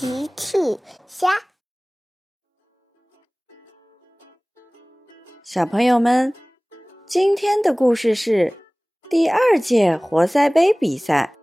奇趣虾，小朋友们，今天的故事是第二届活塞杯比赛。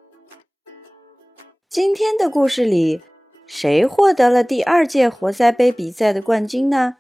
今天的故事里，谁获得了第二届活塞杯比赛的冠军呢？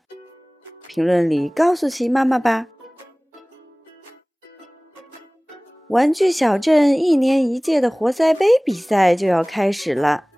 评论里告诉奇妈妈吧。玩具小镇一年一届的活塞杯比赛就要开始了，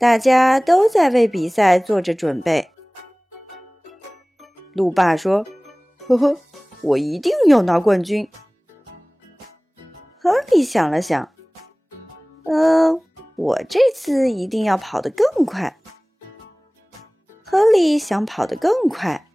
大家都在为比赛做着准备。路霸说：“呵呵，我一定要拿冠军。”亨利想了想：“嗯，我这次一定要跑得更快。”亨利想跑得更快。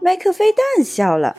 麦克菲蛋笑了。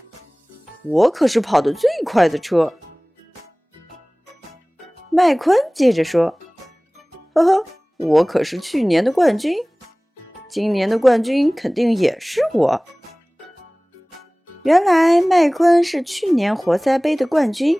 我可是跑得最快的车，麦昆接着说：“呵呵，我可是去年的冠军，今年的冠军肯定也是我。”原来麦昆是去年活塞杯的冠军。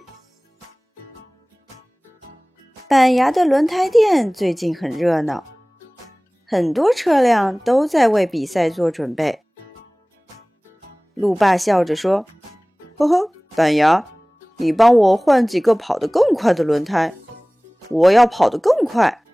板牙的轮胎店最近很热闹，很多车辆都在为比赛做准备。路霸笑着说。呵呵，板牙，你帮我换几个跑得更快的轮胎，我要跑得更快。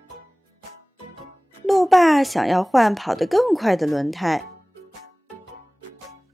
路霸想要换跑得更快的轮胎。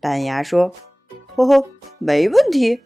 板牙说：“呵呵，没问题，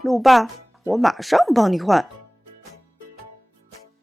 路霸，我马上帮你换。”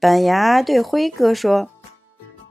板牙对辉哥说：“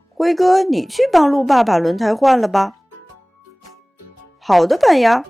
辉哥，你去帮路霸把轮胎换了吧。”好的，板牙。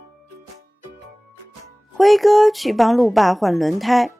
辉哥去帮路霸换轮胎，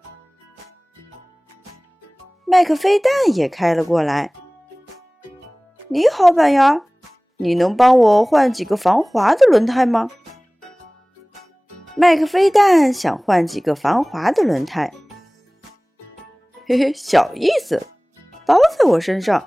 麦克飞蛋也开了过来。你好，板牙，你能帮我换几个防滑的轮胎吗？麦克飞蛋想换几个防滑的轮胎。嘿嘿，小意思，包在我身上。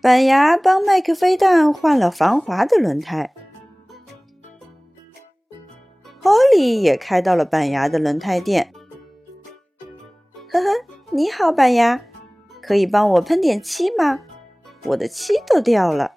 板牙帮麦克飞蛋换了防滑的轮胎。哈利也开到了板牙的轮胎店。呵呵，你好，板牙，可以帮我喷点漆吗？我的漆都掉了，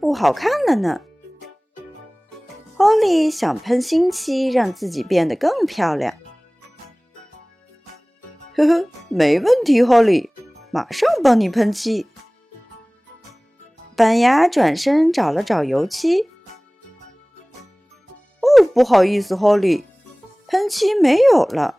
不好看了呢。Holly 想喷新漆，让自己变得更漂亮。呵呵，没问题，Holly，马上帮你喷漆。板牙转身找了找油漆。哦不好意思，Holly，喷漆没有了。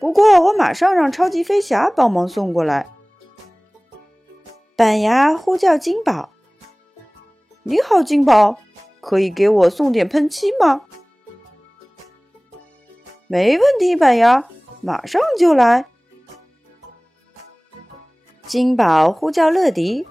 不过我马上让超级飞侠帮忙送过来。板牙呼叫金宝：“你好，金宝，可以给我送点喷漆吗？”“没问题，板牙，马上就来。”金宝呼叫乐迪：“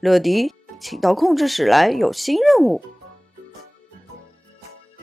乐迪，请到控制室来，有新任务。”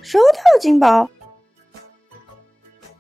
收到，金宝。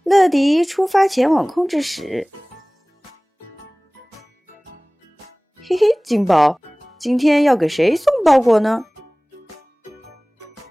乐迪出发前往控制室。嘿嘿，金宝，今天要给谁送包裹呢？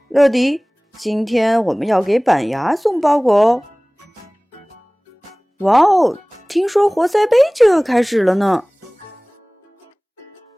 乐迪，今天我们要给板牙送包裹哦。哇哦，听说活塞杯就要开始了呢。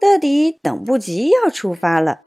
乐迪等不及要出发了。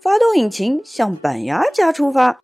发动引擎，向板牙家出发。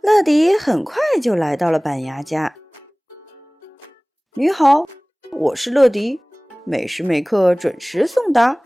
乐迪很快就来到了板牙家。你好，我是乐迪，每时每刻准时送达。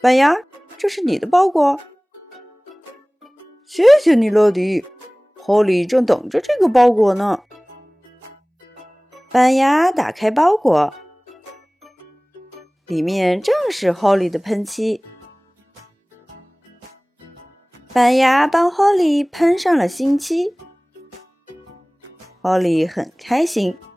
板牙，这是你的包裹。谢谢你，乐迪。霍利正等着这个包裹呢。板牙打开包裹。里面正是 holy 的喷漆，板牙帮 holy 喷上了新漆 holy 很开心，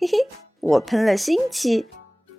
嘿嘿，我喷了新漆，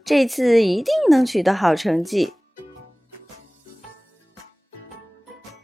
这次一定能取得好成绩。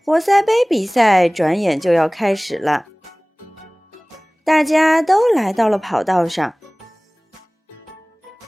活塞杯比赛转眼就要开始了，大家都来到了跑道上。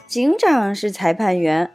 警长是裁判员，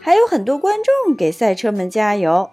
还有很多观众给赛车们加油。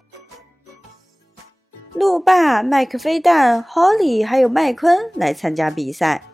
路霸、麦克飞蛋、Holly 还有麦昆来参加比赛。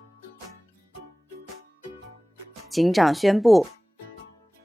警长宣布：“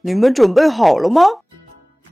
你们准备好了吗？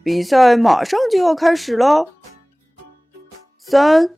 比赛马上就要开始了。三、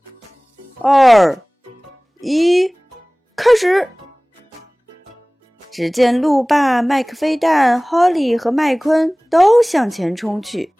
二、一，开始！”只见路霸、麦克飞蛋、Holly 和麦昆都向前冲去。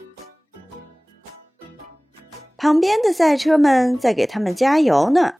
旁边的赛车们在给他们加油呢，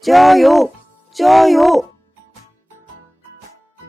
加油，加油！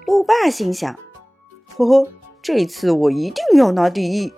路霸心想：“呵呵，这次我一定要拿第一。”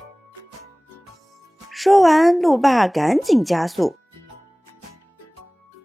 说完，路霸赶紧加速。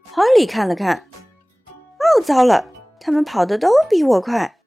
哈利看了看，哦，糟了，他们跑的都比我快。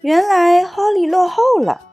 原来哈利落后了。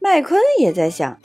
麦昆也在想。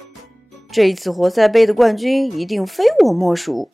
这一次活塞杯的冠军一定非我莫属。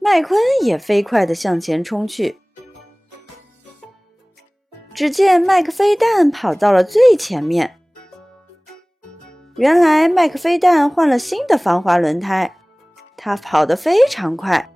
麦昆也飞快地向前冲去，只见麦克飞弹跑到了最前面。原来麦克飞弹换了新的防滑轮胎，他跑得非常快。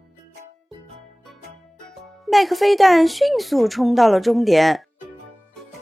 麦克飞弹迅速冲到了终点，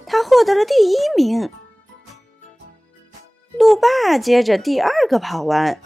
他获得了第一名。路霸接着第二个跑完，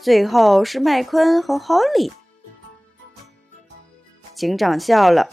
最后是麦昆和 Holly。警长笑了，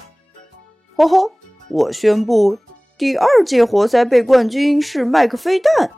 吼吼，我宣布第二届活塞杯冠军是麦克飞蛋，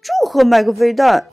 祝贺麦克飞蛋！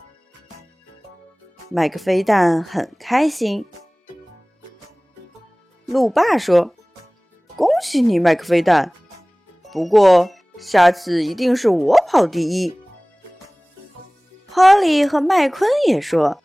麦克飞蛋很开心。路霸说：“恭喜你，麦克飞蛋！不过……”下次一定是我跑第一。Holly 和麦昆也说：“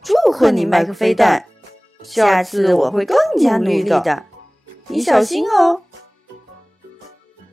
祝贺你，麦克飞蛋！下次我会更加努力的，你小心哦。”